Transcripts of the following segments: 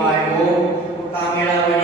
บ่าย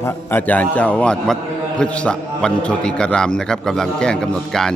พระอาจารย์เจ้าวาดวัดพฤษวันโชติการามนะครับกำลังแจ้งกำหนดการ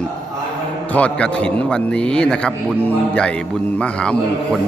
ทอดกระถินวันนี้นะครับ บุญใหญ่บุญมหามงคล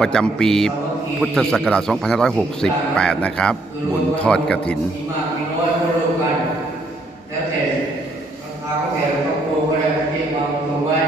ประจำปีพุทธศักราช 2568 นะครับ บุญทอดกระถิน แล้วแต่ราคาก็แต่ละครอบครัวก็ได้เรียกมาลงไว้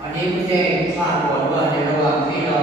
อันนี้ไม่ใช่คาดก่อนว่าในระหว่างที่เรา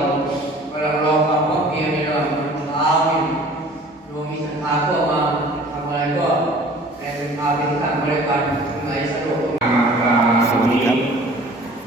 กำลังรอความพร้อมเพรียงในระหว่างเช้านี่ดวงมีศรัทธาก็มาทำอะไรก็แต่เป็นพาเป็นทางบริการตรงไหนสะดวกตรงไหน สวัสดีครับ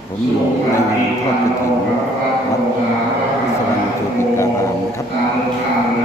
ผมอยู่ในงานทอดกระถิน วัดพิศวรรณโชติการามนะครับ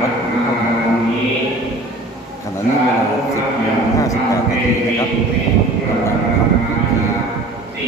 วัดหลวงพ่อขณะนี้เวลา10โมงห้าสิบนาทีนะครับกำลังทำพิธี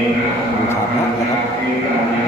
บูชาพระนะครับ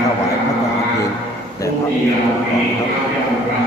ถวายพระทหารเพลแด่พระองค์ทรงก่อนค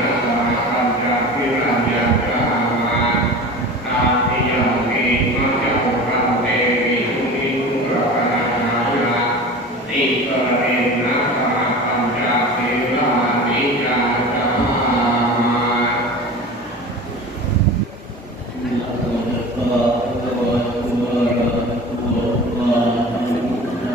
รับ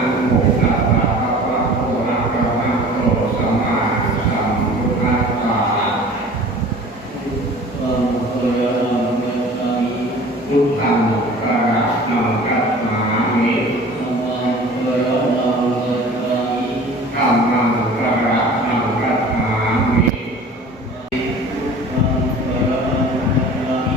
นะโม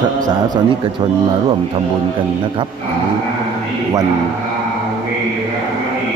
ธศาสนิกชนมาร่วมทำบุญกันนะครับวัน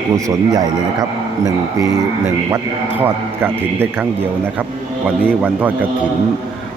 กุศลใหญ่เลยนะครับหนึ่งปีหนึ่งวัดทอดกระถินได้ครั้งเดียวนะครับ วันนี้วันทอดกระถิน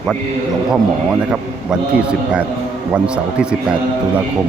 วัดหลวงพ่อหมอนะครับ วันที่ 18 วันเสาร์ที่ 18 ตุลาคม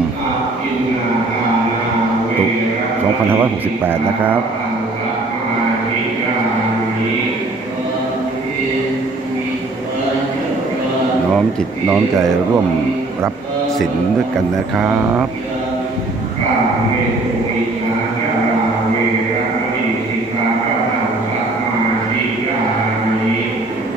2568 นะครับ จิตน้อมใจร่วมรับศีลด้วยกันนะครับ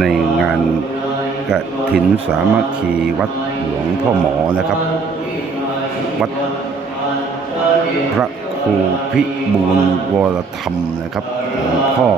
ในงานกระถินสามัคคีวัดหลวงพ่อหมอนะครับ วัด พระครูพิบูลวรธรรมนะครับหลวงพ่อ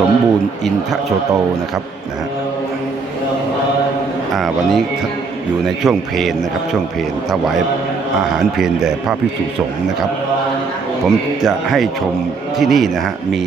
สมบูรณ์อินทโชโตนะครับนะฮะอ่าวันนี้อยู่ในช่วงเพลนนะครับ ช่วงเพลนถวายอาหารเพลนแด่พระภิกษุสงฆ์นะครับ ผมจะให้ชมที่นี่นะฮะมี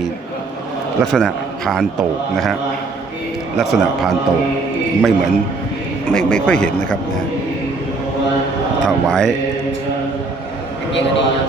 ลักษณะพานโตกนะฮะลักษณะพานโตไม่เหมือนไม่ไม่ค่อยเห็นนะครับนะ ถวาย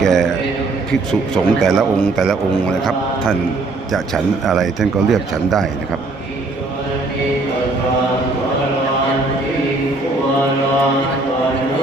แก่ภิกษุสงฆ์แต่ละองค์แต่ละองค์นะครับ ท่านจะฉันอะไรท่านก็เลือกฉันได้นะครับ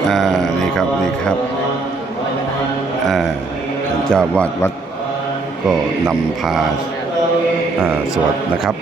อ่านี่ครับนี่ครับอ่าท่านเจ้าวาดวัดก็นำพาอ่าสวดนะครับ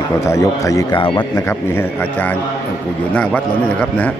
นี่ก็ทายกทายิกาวัดนะครับนี่ให้อาจารย์อยู่หน้าวัดเรานี่นะครับนะฮะ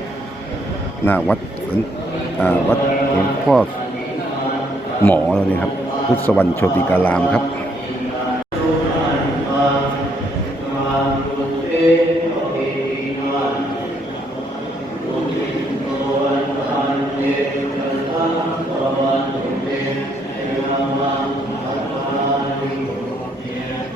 หน้าวัดหลวงวัดหลวงพ่อหมอเรานี่ครับพุทธสวรรณโชติการามครับ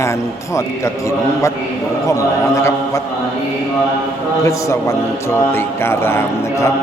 งานทอดกระถินวัดหลวงพ่อหมอนะครับ วัดพฤษวรรณโชติการามนะครับ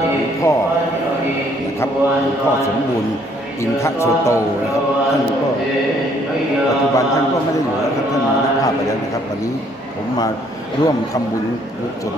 หลวงพ่อนะครับหลวงพ่อสมบูรณ์อินทะโชโตนะครับท่านก็ปัจจุบันท่านก็ไม่ได้อยู่แล้วครับท่านมรณภาพไปแล้วนะครับ วันนี้ผมมาร่วมทำบุญกุศล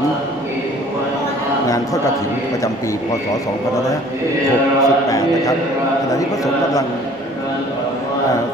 งานทอดกระถินประจำปี พศ 2568 นะครับ ขณะที่พระสงฆ์กำลัง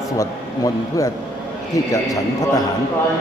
สวดมนต์เพื่อ ที่จะฉันพัฒหาร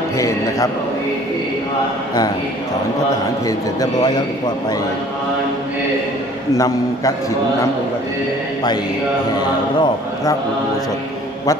เพลนะครับฉันพัฒหารเพลเสร็จเรียบร้อยแล้วก็ไปนำกระถินนำองค์กระถินไปแห่รอบพระอุโบสถวัด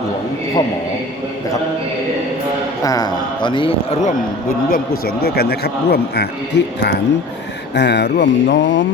หลวงพ่อหมอนะครับอ่าตอนนี้ร่วมบุญร่วมกุศลด้วยกันนะครับ ร่วมอธิษฐานอ่าร่วมน้อม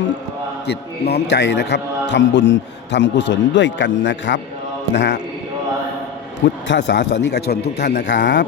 จิตน้อมใจนะครับทำบุญทำกุศลด้วยกันนะครับนะฮะ พุทธศาสนิกชนทุกท่านนะครับ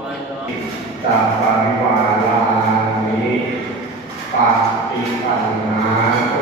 ตาปังวาลานิปาติปันนา